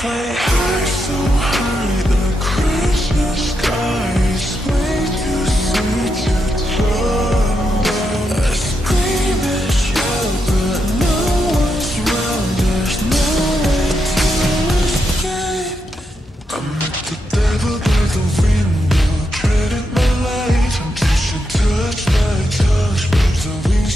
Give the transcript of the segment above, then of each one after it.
play.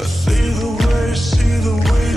I see the way, see the waves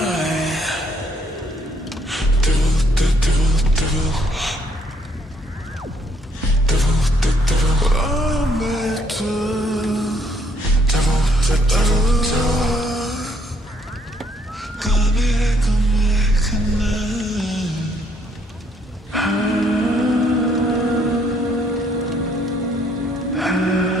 Amen.